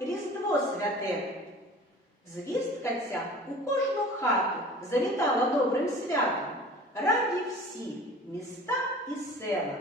Різдво святе. Звістка ця у кожну хату завітала добрим святом. Раді всі міста і села,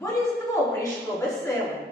бо Різдво прийшло веселе.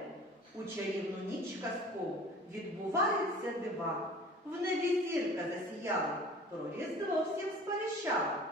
У чарівну ніч казкову відбуваються дива. В небі зірка засіяла, про різдво всім сповіщала.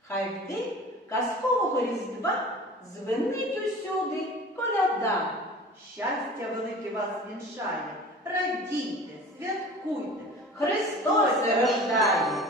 Хай в день казкового різдва звенить усюди коляда. Щастя велике вас вінчає, радійте, святкуйте. Христос рождає.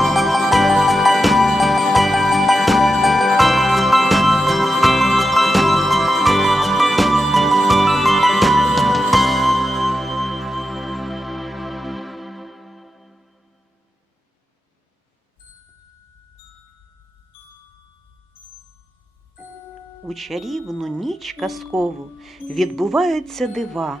Чарівну ніч казкову відбуваються дива.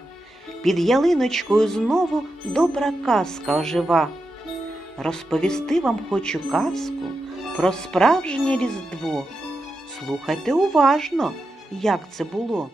Під ялиночкою знову добра казка ожива. Розповісти вам хочу казку про справжнє Різдво. Слухайте уважно, як це було.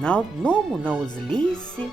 На одному на узліссі,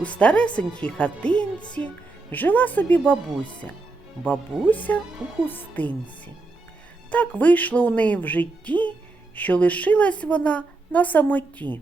у старесенькій хатинці, жила собі бабуся, бабуся у хустинці. Так вийшло у неї в житті, що лишилась вона на самоті.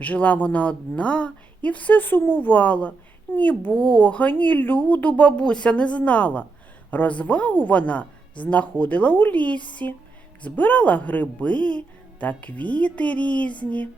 Жила вона одна і все сумувала. Ні Бога, ні люду бабуся не знала. Розвагу вона знаходила у лісі, збирала гриби та квіти різні.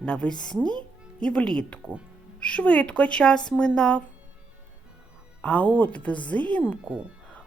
Навесні і влітку швидко час минав. А от взимку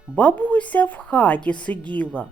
бабуся в хаті сиділа,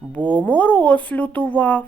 бо мороз лютував.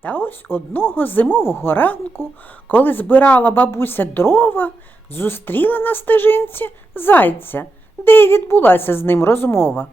Та ось одного зимового ранку, коли збирала бабуся дрова, зустріла на стежинці зайця, де й відбулася з ним розмова.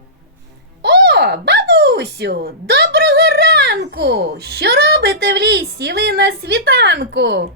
О, бабусю, доброго ранку! Що робите в лісі ви на світанку?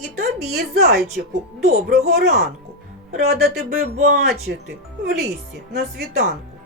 І тобі, зайчику, доброго ранку. Рада тебе бачити в лісі на світанку.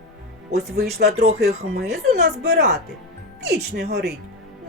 Ось вийшла трохи хмизу назбирати. Піч не горить,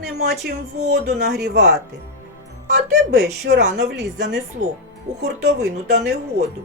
нема чим воду нагрівати. А тебе щорано в ліс занесло у хуртовину та негоду.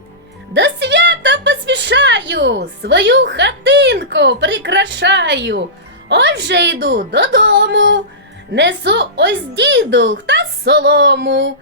До свята поспішаю, свою хатинку прикрашаю. Отже йду додому, несу ось діду та солому.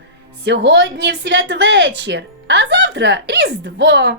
Сьогодні в святвечір, а завтра Різдво.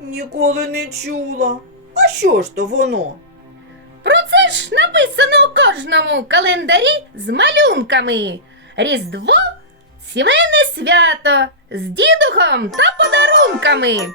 Ніколи не чула. А що ж то воно? Про це ж написано у кожному календарі з малюнками. Різдво сімейне свято з дідухом та подарунками.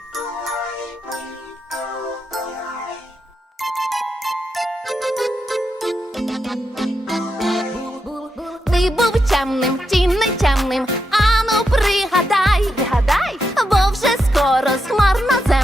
Ти був чемним чи нечемним, ану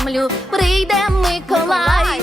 землю прийде Миколай.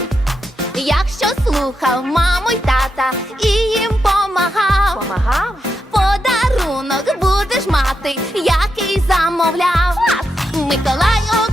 Якщо слухав маму й тата і їм помагав, помагав, подарунок будеш мати, який замовляв. Миколай у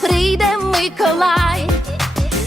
прийде Миколай.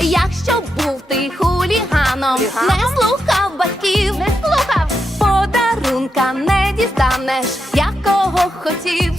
Якщо був ти хуліганом, не слухав батьків, не слухав, подарунка не дістанеш, якого хотів.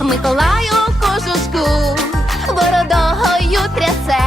Миколай у кожушку бородогою трясе,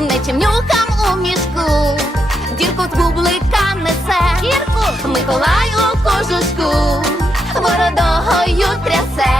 нечемнюкам у мішку, дірку з бублика несе. Дірку Миколай у кожушку бородогою трясе,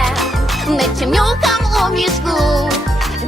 нечемнюкам у мішку,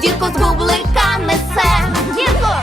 дірку з бублика несе. Дірку!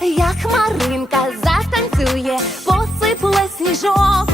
Як Маринка затанцює, посипле сніжок,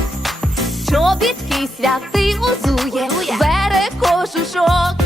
чобітки святий узує, бере кожушок,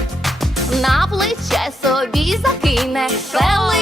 на плече собі закине великий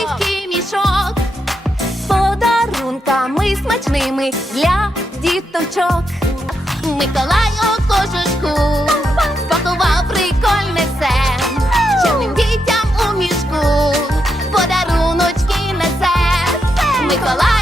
подарунками для діточок. Миколай у кожушку спакував прикольне все, Чорним дітям у мішку подаруночки несе. Миколай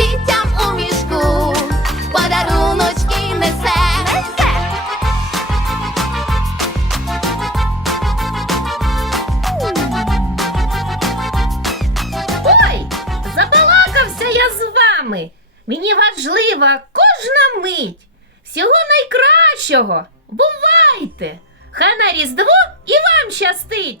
на Різдво і вам щастить!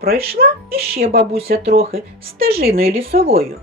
Пройшла іще бабуся трохи стежиною лісовою.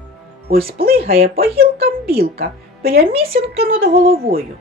Ось плигає по гілкам білка, прямісінько над головою.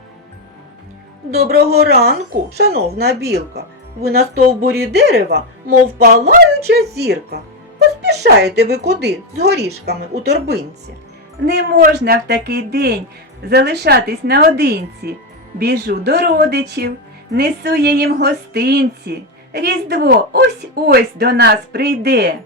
Доброго ранку, шановна білка. Ви на стовбурі дерева, мов палаюча зірка. Поспішаєте ви куди з горішками у торбинці? Не можна в такий день залишатись наодинці. Біжу до родичів, несу я їм гостинці. Різдво ось ось до нас прийде.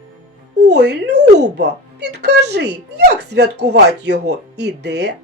Ой, Люба, підкажи, як святкувати його і де?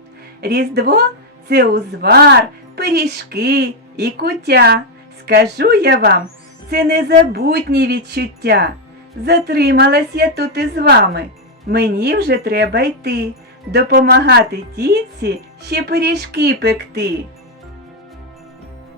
Різдво це узвар, пиріжки і куття. Скажу я вам, це незабутні відчуття. Затрималась я тут із вами. Мені вже треба йти, допомагати тітці ще пиріжки пекти.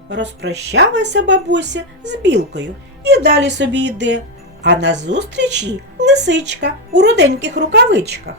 Розпрощалася бабуся з білкою і далі собі йде, а назустріч їй лисичка у руденьких рукавичках.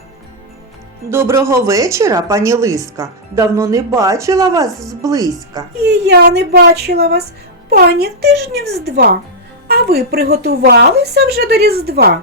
Доброго вечора, пані Лиска. Давно не бачила вас зблизька. І я не бачила вас, пані, тижнів з два. А ви приготувалися вже до Різдва?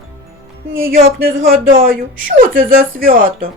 Ніяк не згадаю, що це за свято?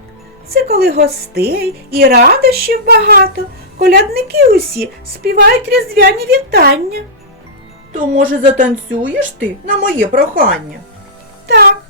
Це коли гостей і радощів багато. Колядники усі співають різдвяні вітання. То, може, затанцюєш ти на моє прохання? Так.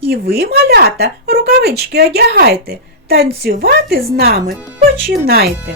І ви, малята, рукавички одягайте. Танцювати з нами починайте.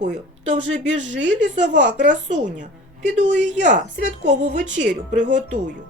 Дякую. То вже біжи, лісова красуня. Піду і я святкову вечерю приготую.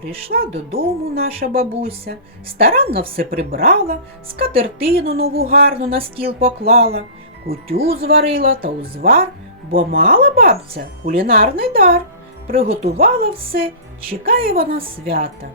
Прийшла додому наша бабуся, старанно все прибрала, скатертину нову гарну на стіл поклала, кутю зварила та узвар, бо мала бабця кулінарний дар. Приготувала все, чекає вона свята.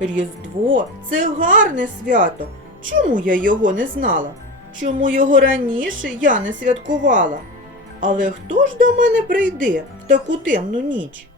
Різдво це гарне свято. Чому я його не знала? Чому його раніше я не святкувала? Але хто ж до мене прийде в таку темну ніч?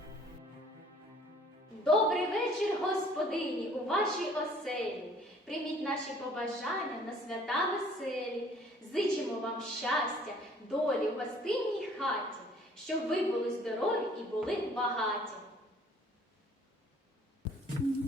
Добрий вечір, господині, у вашій оселі. Прийміть наші побажання на свята веселі. Зичимо вам щастя, долі в гостинній хаті, щоб ви були здорові і були багаті.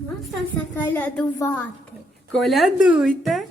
Можна заколядувати. Колядуйте.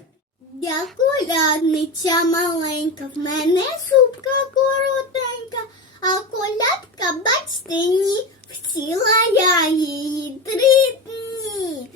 Я колядниця маленька, в мене супка коротенька, а колядка, бачте, ні, вціла я її три дні.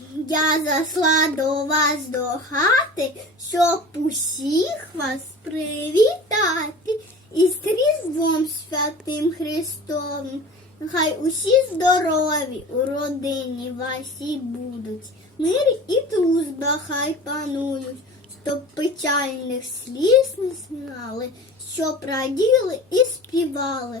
Я зайшла до вас до хати, щоб усіх вас привітати із Різдвом Святим Христовим. Нехай усі здорові у родині вашій будуть. Мир і дружба хай панують, щоб печальних сліз не знали, щоб раділи і співали.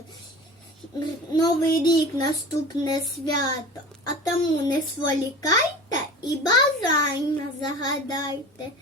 Новий рік наступне свято, а тому не сволікайте і бажання загадайте.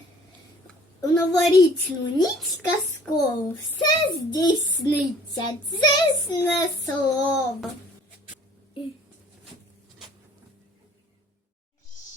У новорічну ніч казкову все здійсниться, чесне слово.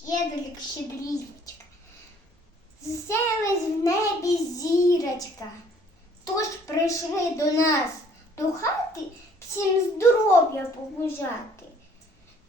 Щедрик, щедрівочка, зселась в небі зірочка. Тож прийшли до нас до хати всім здоров'я побажати.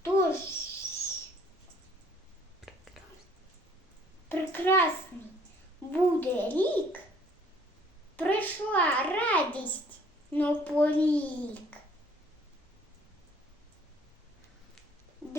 Тож прекрасний буде рік, прийшла радість на порік.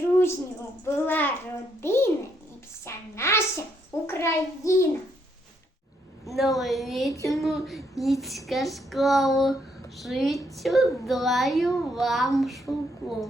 Дружньою була родина і вся наша Україна. Новорічну ніч казкову, життю даю вам шуку,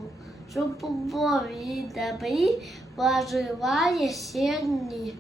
щоб побові добрі поживає сьогодні,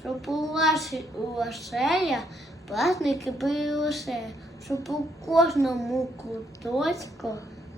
щоб у вашій ушея праздники були лише, щоб у кожному куточку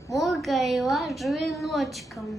моргайла дзвіночком.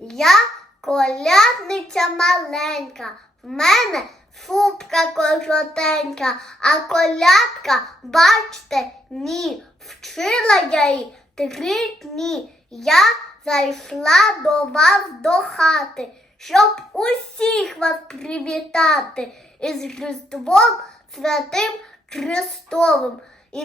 Я колядниця маленька, в мене фубка коротенька, а колядка, бачте, ні, вчила я її три дні. Я зайшла до вас до хати, щоб усіх вас привітати із Різдвом Святим Христовим. І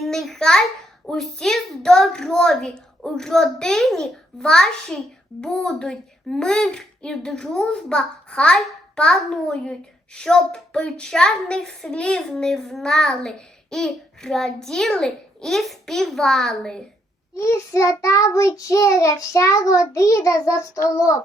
нехай усі здорові у родині вашій будуть мир і дружба хай панують, щоб печальних сліз не знали, і раділи, і співали. І свята вечеря, вся родина за столом,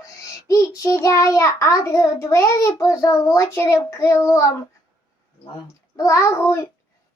відчиняє ангел двері позолоченим крилом. Благо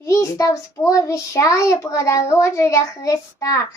вість сповіщає про народження Христа.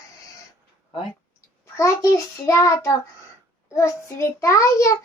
Хаті свято розцвітає,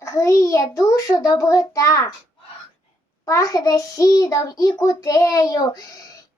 гріє душу доброта. Пахне сіном і кутею,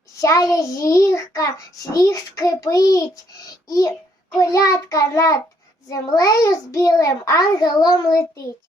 сяє зірка, сніг скрипить, і колядка над землею з білим ангелом летить.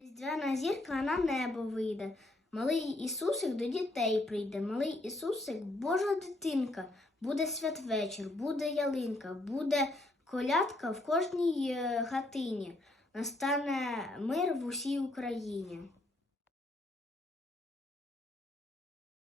Різдвяна зірка на небо вийде. Малий Ісусик до дітей прийде. Малий Ісусик, Божа дитинка. Буде святвечір, буде ялинка, буде колядка в кожній е, хатині. Настане мир в усій Україні.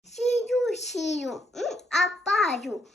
Сію, сію, а паю,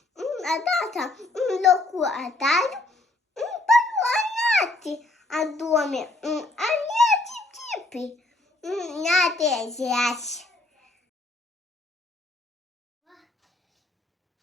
а тата, локу, а таю, м, паю, а а домі, м, а няти тіпі, няти зясь.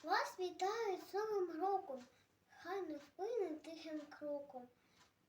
Вас вітаю з Новим роком, хай не вплине тихим кроком.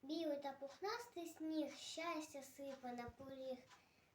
Білий та пухнастий сніг, щастя сипе на поріг.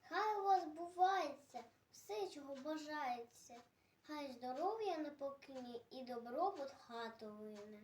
Хай у вас бувається все, чого бажається. Хай здоров'я не покине і добробут хату вине.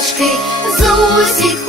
Дзвіночки. З усіх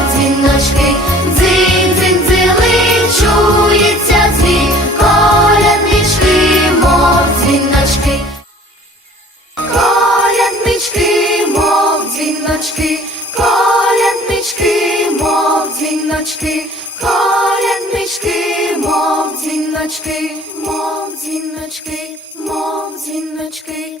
дзвіночки, мов дзвіночки, мов дзвіночки.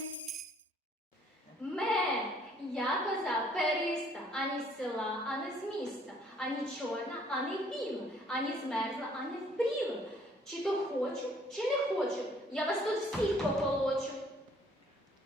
Ме, я коза периста, ані з села, ані з міста, ані чорна, ані біла, ані змерзла, ані вбріла. Чи то хочу, чи не хочу, я вас тут всіх поколочу.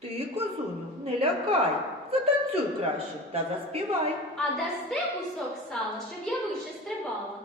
Ти, козуню, не лякай, затанцюй краще та заспівай. А дасте кусок сала, щоб я вище стрибала.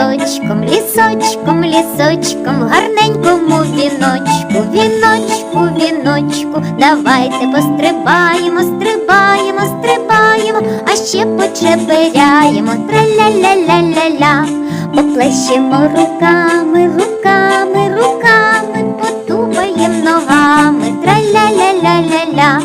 Лісочком, лісочком, лісочком, гарненькому віночку, віночку, віночку, давайте пострибаємо, стрибаємо, стрибаємо, а ще почеберяємо, траля-ля-ля-ля-ля, поплещемо руками, руками, руками, потупаєм ногами, траля-ля-ля-ля-ля,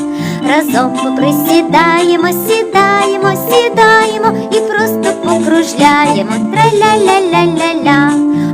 разом поприсідаємо, гуляємо, траля-ля-ля-ля-ля,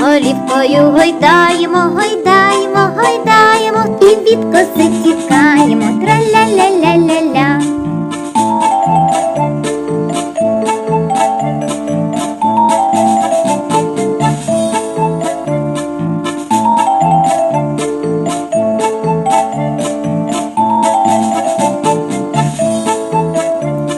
голівкою гойдаємо, гойдаємо, гойдаємо і від косиці.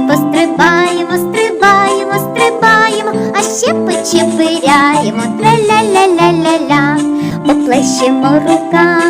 Давайте пострибаємо, стрибаємо, стрибаємо, а ще почепиряємо, траля-ля-ля-ля-ля, поплещемо руками,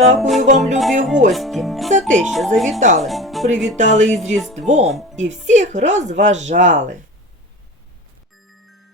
Дякую вам, любі гості, за те, що завітали. Привітали із Різдвом і всіх розважали.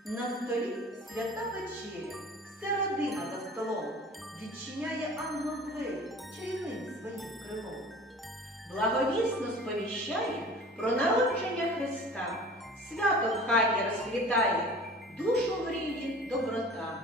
На столі свята вечеря, вся родина за столом, відчиняє ангел двері чарівним своїм крилом. Благовісно сповіщає про народження Христа, свято в хаті розквітає, душу гріє доброта.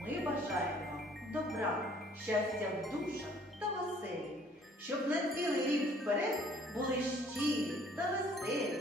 Ми бажаємо добра, щастя в душах та в оселі, щоб на цілий рік вперед були щирі та веселі,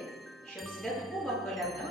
щоб святкова коляда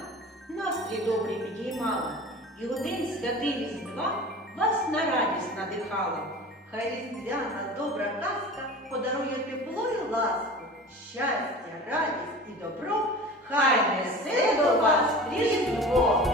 настрій добрий підіймала, і день святий Різдва вас на радість надихала. Хай різдвяна добра казка подарує тепло і ласку, щастя, радість і добро, хай несе до вас Різдво.